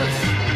Yes.